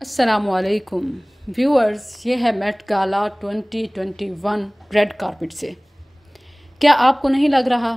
असलकुम व्यूअर्स ये है मेट गाला 2021 रेड कारपेट से। क्या आपको नहीं लग रहा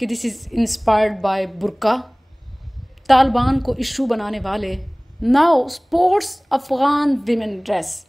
कि दिस इज़ इंस्पायर्ड बाय बुरका? तालिबान को इशू बनाने वाले now sports Afghan women dress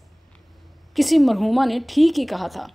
किसी मरहुमा ने ठीक ही कहा था,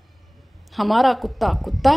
हमारा कुत्ता कुत्ता,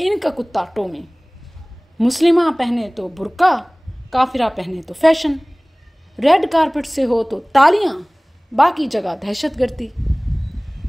इनका कुत्ता टोमी। मुस्लिमा पहने तो बुरका, काफिरा पहने तो फ़ैशन रेड कारपेट से हो तो तालियाँ, बाकी जगह दहशत गर्दी।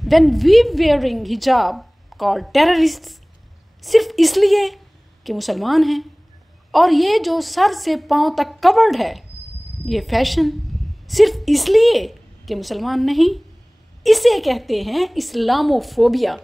वेन वी वेयरिंग हिजाब कॉल टेररिस्ट सिर्फ़ इसलिए कि मुसलमान हैं। और ये जो सर से पाँव तक कवर्ड है, ये फ़ैशन सिर्फ़ इसलिए कि मुसलमान नहीं, इसे कहते हैं इस्लामोफोबिया।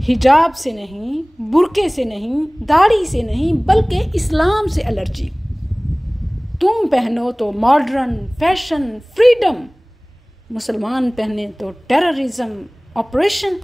हिजाब से नहीं, बुरके से नहीं, दाढ़ी से नहीं, बल्कि इस्लाम से एलर्जी तुम पहनो तो मॉडर्न फ़ैशन फ्रीडम मुसलमान पहने तो terrorism operation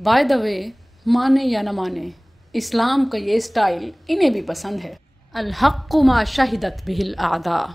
by the way माने या न माने, इस्लाम का ये स्टाइल इन्हें भी पसंद है. अलहकुमा शाहिदत बिहिल आदा.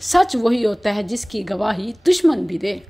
सच वही होता है जिसकी गवाही दुश्मन भी दे.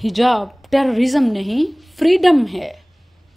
हिजाब टेररिज्म नहीं फ्रीडम है.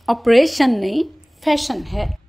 ऑपरेशन नहीं फ़ैशन है.